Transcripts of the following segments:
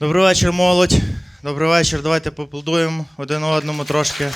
Добрий вечір, молодь. Добрий вечір. Давайте поаплодуємо один одному трошки.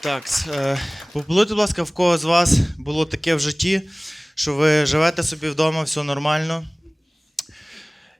Так, е, будь ласка, в кого з вас було таке в житті, що ви живете собі вдома, все нормально.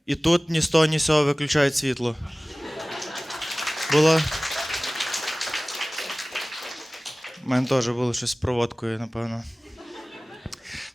І тут ні з того, ні з цього виключають світло. Було. У мене теж було щось з проводкою, напевно.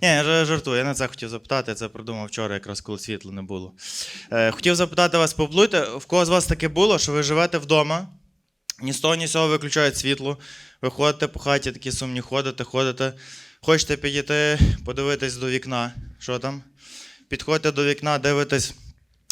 Ні, я жартую, я на це хотів запитати, я це придумав вчора, якраз коли світла не було. Е, хотів запитати вас, поплуйте, в кого з вас таке було, що ви живете вдома, ні з того, ні з цього виключають світло, ви ходите по хаті, такі сумні ходите, ходите, хочете підійти, подивитись до вікна, що там? Підходите до вікна, дивитесь,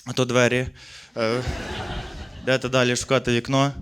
а то двері. Е, йдете далі шукати вікно.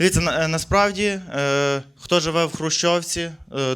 Дивіться, е, насправді, е, хто живе в Хрущовці, е,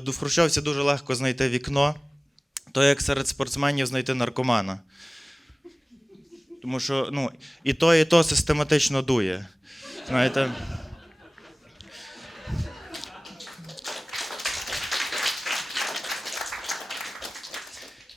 в Хрущовці дуже легко знайти вікно, то як серед спортсменів знайти наркомана. Тому що ну, і то, і то систематично дує. Знаєте.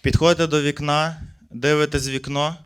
Підходите до вікна, дивитесь вікно,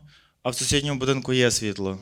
а в сусідньому будинку є світло.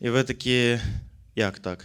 І ви такі, як так?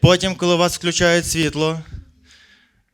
Потім, коли у вас включають світло,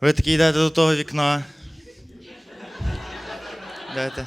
ви такі йдете до того вікна. Йдете.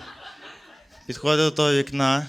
Підходите до того вікна,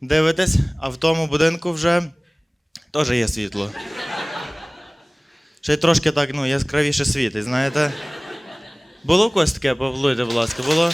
дивитесь, а в тому будинку вже теж є світло. Ще й трошки так, ну, яскравіше світить, знаєте. Було у когось таке, поаплодуйте, будь ласка, було?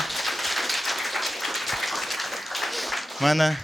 У мене,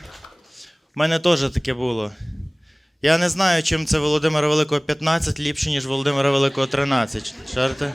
мене теж таке було. Я не знаю, чим це Володимира Великого 15 ліпше, ніж Володимира Великого 13. Шарите?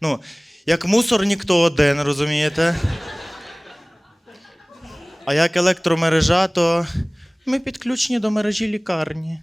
Ну, як мусорник, то один, розумієте? А як електромережа, то ми підключені до мережі лікарні.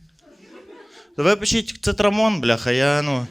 То пишіть цитрамон, бляха, я ну.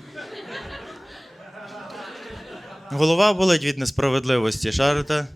Голова болить від несправедливості, шарите?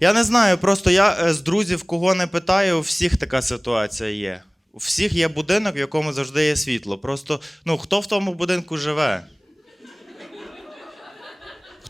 Я не знаю, просто я е, з друзів, кого не питаю, у всіх така ситуація є. У всіх є будинок, в якому завжди є світло. Просто, ну, хто в тому будинку живе?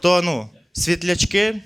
Хто, ну, світлячки?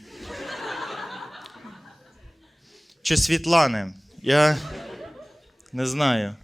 Чи світлани? Я не знаю.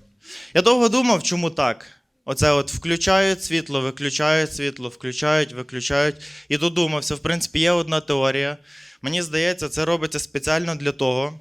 Я довго думав, чому так. Оце от включають світло, виключають світло, включають, виключають. І додумався, в принципі, є одна теорія. Мені здається, це робиться спеціально для того,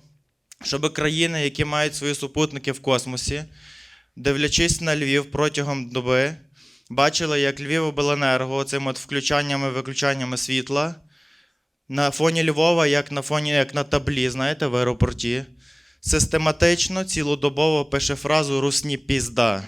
щоб країни, які мають свої супутники в космосі, дивлячись на Львів протягом доби, бачили, як Львів обленерго цим от включаннями, виключаннями світла. На фоні Львова, як на фоні, як на таблі, знаєте, в аеропорті, систематично, цілодобово пише фразу Русні пізда.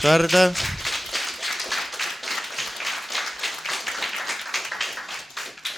Шарите?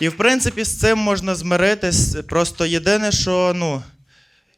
І в принципі з цим можна змиритись. Просто єдине, що ну,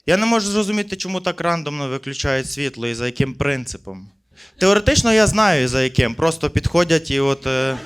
я не можу зрозуміти, чому так рандомно виключають світло і за яким принципом. Теоретично я знаю, за яким. Просто підходять і от. Е,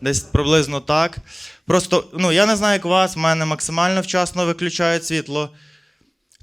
десь приблизно так. Просто, ну, я не знаю, як у вас, в мене максимально вчасно виключають світло.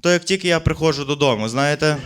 То як тільки я приходжу додому, знаєте.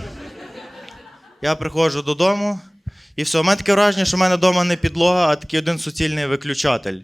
Я приходжу додому, і все. У мене таке враження, що в мене вдома не підлога, а такий один суцільний виключатель.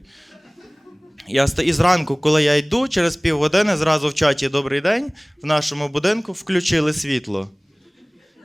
Я і зранку, коли я йду, через півгодини, зразу в чаті Добрий день в нашому будинку включили світло.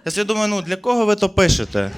Я собі думаю, ну для кого ви то пишете?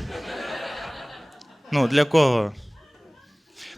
Ну, для кого?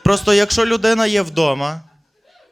Просто якщо людина є вдома,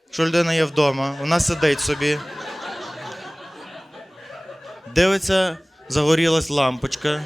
якщо людина є вдома, вона сидить собі, дивиться, загорілась лампочка.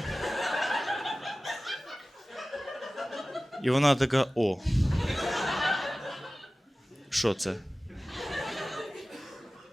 І вона така: о. Що це?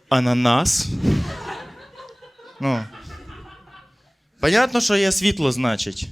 Ананас? Ну. Понятно, що є світло, значить.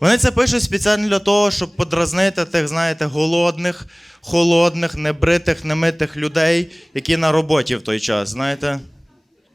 Вони це пишуть спеціально для того, щоб подразнити тих, знаєте, голодних, холодних, небритих, немитих людей, які на роботі в той час, знаєте.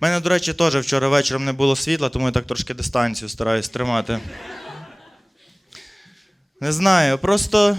У мене, до речі, теж вчора вечором не було світла, тому я так трошки дистанцію стараюсь тримати. Не знаю, просто.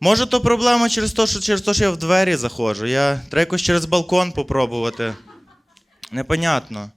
Може, то проблема через те, що через те, що я в двері заходжу. Я треба якось через балкон попробувати. Непонятно.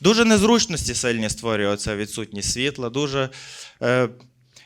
Дуже незручності сильні створює оця відсутність світла. Дуже. Е,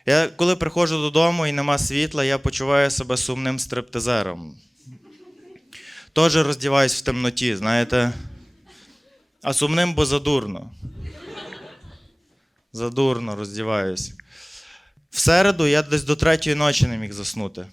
Я коли приходжу додому і нема світла, я почуваю себе сумним стриптизером. Теж роздіваюсь в темноті, знаєте. А сумним, бо задурно. Задурно роздіваюсь. В середу я десь до третьої ночі не міг заснути.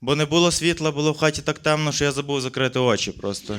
Бо не було світла, було в хаті так темно, що я забув закрити очі просто.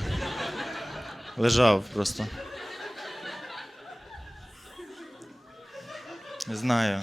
Лежав просто. Не знаю.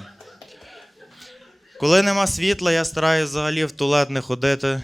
Коли нема світла, я стараюсь взагалі в туалет не ходити.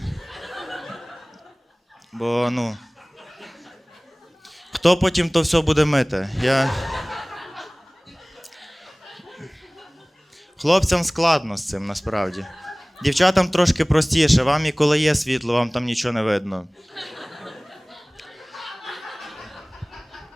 Бо, ну. Хто потім то все буде мити? Я. Хлопцям складно з цим насправді. Дівчатам трошки простіше, вам і коли є світло, вам там нічого не видно.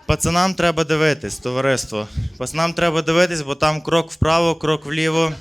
Пацанам треба дивитись, товариство. Пацанам треба дивитись, бо там крок вправо, крок вліво.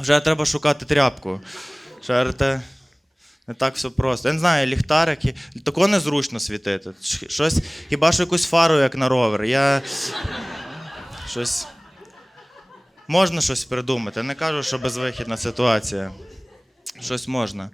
Вже треба шукати тряпку. Шарите. Не так все просто. Я не знаю, ліхтарики. Тако незручно світити. Щось, хіба що якусь фару, як на ровер. Я. Щось. Можна щось придумати. Не кажу, що безвихідна ситуація. Щось можна.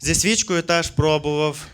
Зі свічкою теж пробував.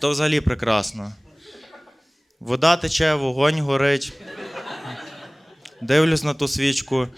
То взагалі прекрасно. Вода тече, вогонь горить. Дивлюсь на ту свічку.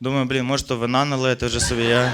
Думаю, блін, може то вина налити вже собі. Я...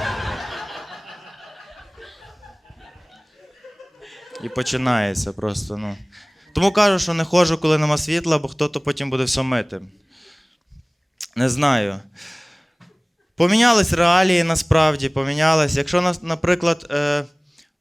І починається просто. ну. Тому кажу, що не ходжу, коли нема світла, бо хто то потім буде все мити. Не знаю. Помінялись реалії насправді, помінялись. Якщо, наприклад, е,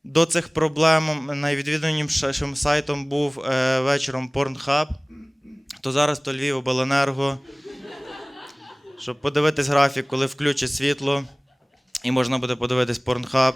до цих проблем найвідвідуванішим сайтом був е, вечором Pornhub, то зараз то Львів обленерго. Щоб подивитись графік, коли включать світло, і можна буде подивитись Pornhub.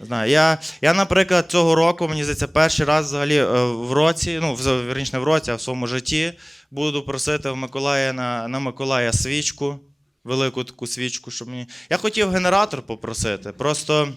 Знаю, я, я, наприклад, цього року, мені здається, перший раз взагалі е, в році, ну, в- не в році, а в своєму житті буду просити в Миколая на, на Миколая свічку, велику таку свічку, щоб мені. Я хотів генератор попросити. Просто,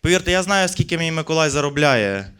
повірте, я знаю, скільки мій Миколай заробляє.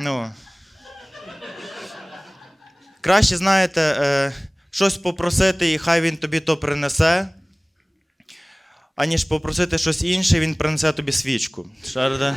Ну. Краще, знаєте, е, щось попросити, і хай він тобі то принесе аніж попросити щось інше, він принесе тобі свічку. Шарде?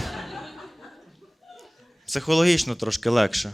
Психологічно трошки легше.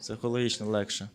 Психологічно легше.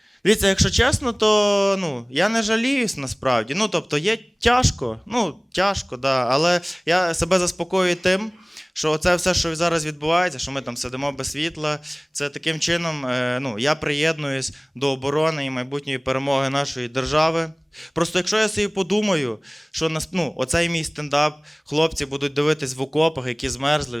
Дивіться, якщо чесно, то ну, я не жаліюсь насправді. Ну, тобто, є тяжко, ну, тяжко, да, але я себе заспокоюю тим, що це все, що зараз відбувається, що ми там сидимо без світла, це таким чином е, ну, я приєднуюсь до оборони і майбутньої перемоги нашої держави. Просто якщо я собі подумаю, що ну, оцей мій стендап, хлопці будуть дивитись в окопах, які змерзли, в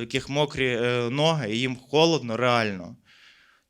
яких мокрі е, ноги, і їм холодно реально.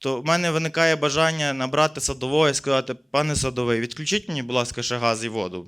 То в мене виникає бажання набрати садового і сказати: пане садовий, відключіть мені, будь ласка, ще газ і воду.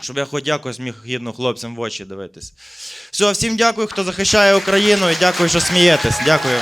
Щоб я хоч якось міг гідно хлопцям в очі дивитись. Все, всім дякую, хто захищає Україну, і дякую, що смієтесь. Дякую.